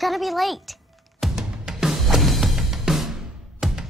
gonna be late.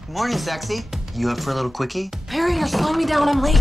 Morning, sexy. You up for a little quickie? Perry, you're slowing me down. I'm late.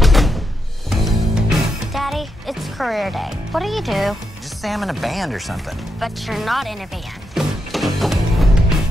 Daddy, it's career day. What do you do? Just say I'm in a band or something. But you're not in a band.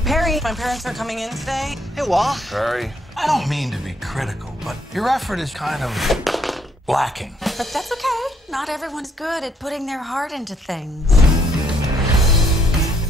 Perry, my parents are coming in today. Hey, Wall. Perry. I don't mean to be critical, but your effort is kind of lacking. But that's okay. Not everyone's good at putting their heart into things.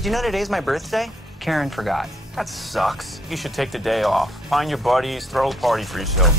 Do you know today's my birthday? Karen forgot. That sucks. You should take the day off. Find your buddies, throw a party for yourself.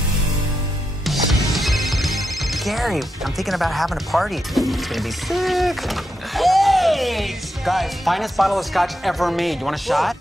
Gary, I'm thinking about having a party. It's gonna be sick. Hey! Guys, finest bottle of scotch ever made. You want a shot?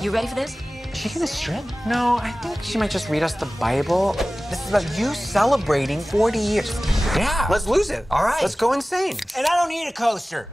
You ready for this? Is she gonna strip? No, I think she might just read us the Bible. This is about you celebrating 40 years. Yeah. Let's lose it. All right. Let's go insane. And I don't need a coaster.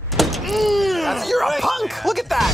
You're a punk. Look at that.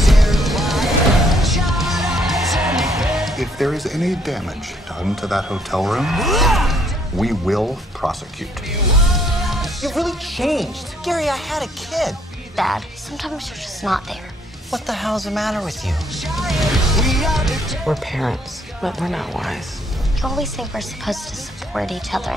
If there is any damage done to that hotel room, we will prosecute. You've really changed. Gary, I had a kid. Dad, sometimes you're just not there. What the hell's the matter with you? We're parents, but we're not wise. You always say we're supposed to support each other.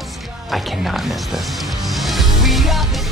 I cannot miss this.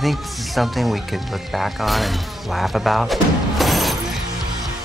I think this is something we could look back on and laugh about.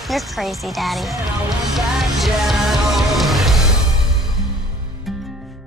You're crazy, Daddy.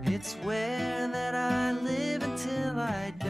It's where that I live until I die.